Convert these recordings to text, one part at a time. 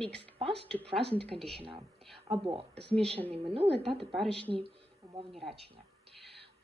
mixed past to present conditional або змішаний минуле та теперішні умовні речення.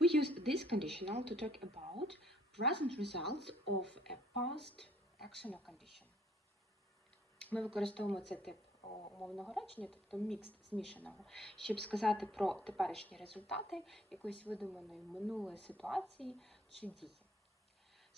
We use this conditional to talk about present results of a past action or condition. Ми використовуємо цей тип умовного речення, тобто мікс змішаного, щоб сказати про теперішні результати якоїсь видуманої минулої ситуації чи дії.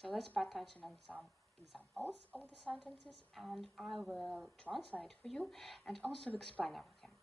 So let's pay attention on some examples of the sentences and I will translate for you and also explain everything.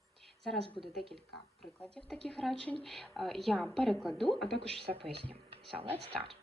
Зараз буде декілька прикладів таких речень. Е, Я перекладу, а також все поясню. So let's start.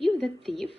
If the thief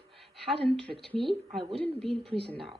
hadn't tricked me, I wouldn't be in prison now.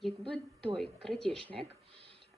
Якби той крадіжник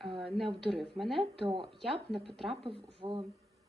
е, не обдурив мене, то я б не потрапив в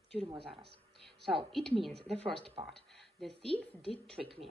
тюрму зараз. So, it means the first part. The thief did trick me.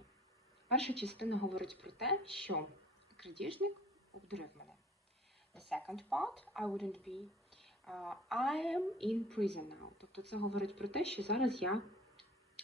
Перша частина говорить про те, що крадіжник обдурив мене. The second part, I wouldn't be. uh, I am in prison now. Тобто це говорить про те, що зараз я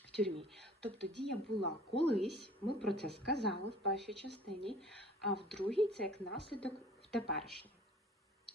в тюрмі. Тобто дія була колись, ми про це сказали в першій частині, а в другій це як наслідок в теперішній.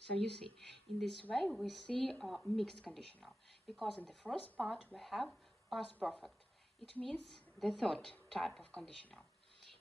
So you see, in this way we see a mixed conditional. Because in the first part we have past perfect. It means the third type of conditional.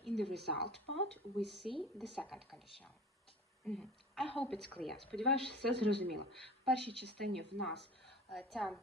In the result part we see the second conditional. I hope it's clear. Сподіваюсь, все зрозуміло. В першій частині в нас е, ця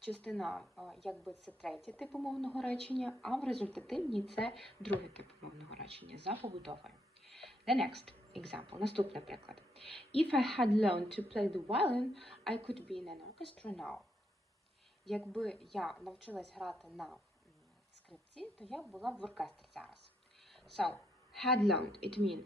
частина, е, якби це третій тип умовного речення, а в результативній це другий тип умовного речення за побудовою. The next example, наступний приклад. If I had learned to play the violin, I could be in an orchestra now. Якби я навчилась грати на скрипці, то я була б в оркестрі зараз. So, had learned, it mean,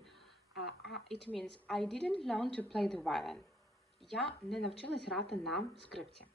uh, uh, it means I didn't learn to play the violin. Я не навчилась грати на скрипці.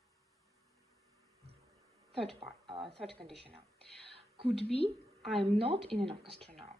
Third part, uh, third conditional. Could be, I'm not in an orchestra now.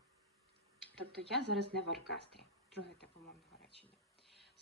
Тобто я зараз не в оркестрі. Другий тип умовного речення.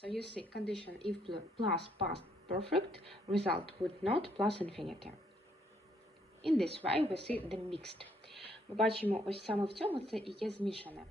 So you see condition if pl- plus past perfect, result would not plus infinitive. In this way we see the mixed. Ми бачимо ось саме в цьому це і є змішане.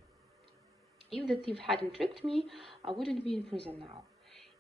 If the thief hadn't tricked me, I wouldn't be in prison now.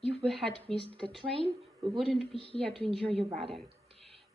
If we had missed the train, we wouldn't be here to enjoy your wedding.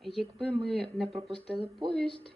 Якби ми не пропустили поїзд,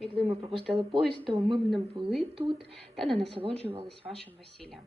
якби ми пропустили поїзд, то ми б не були тут та не насолоджувались вашим весіллям.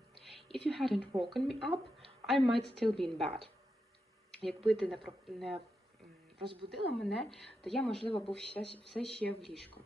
If you hadn't woken me up, I might still be in bed. Якби ти не, розбудила мене, то я, можливо, був все ще в ліжку.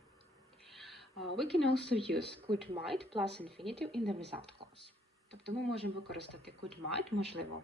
Uh, we can also use could might plus infinitive in the result clause. Тобто ми можемо використати could might, можливо,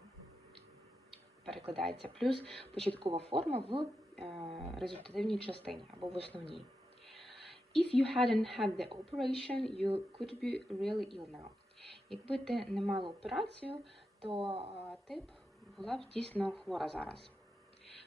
перекладається, плюс початкова форма в е, результативній частині або в основній. If you hadn't had the operation, you could be really ill now. Якби ти не мала операцію, то е, ти б була б дійсно хвора зараз.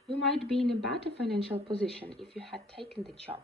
We might be in a better financial position if you had taken the job.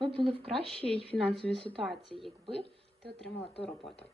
Ми були в кращій фінансовій ситуації, якби ти отримала ту роботу.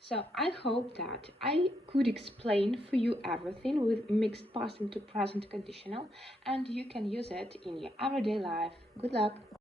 So I hope that I could explain for you everything with mixed past into present conditional and you can use it in your everyday life. Good luck!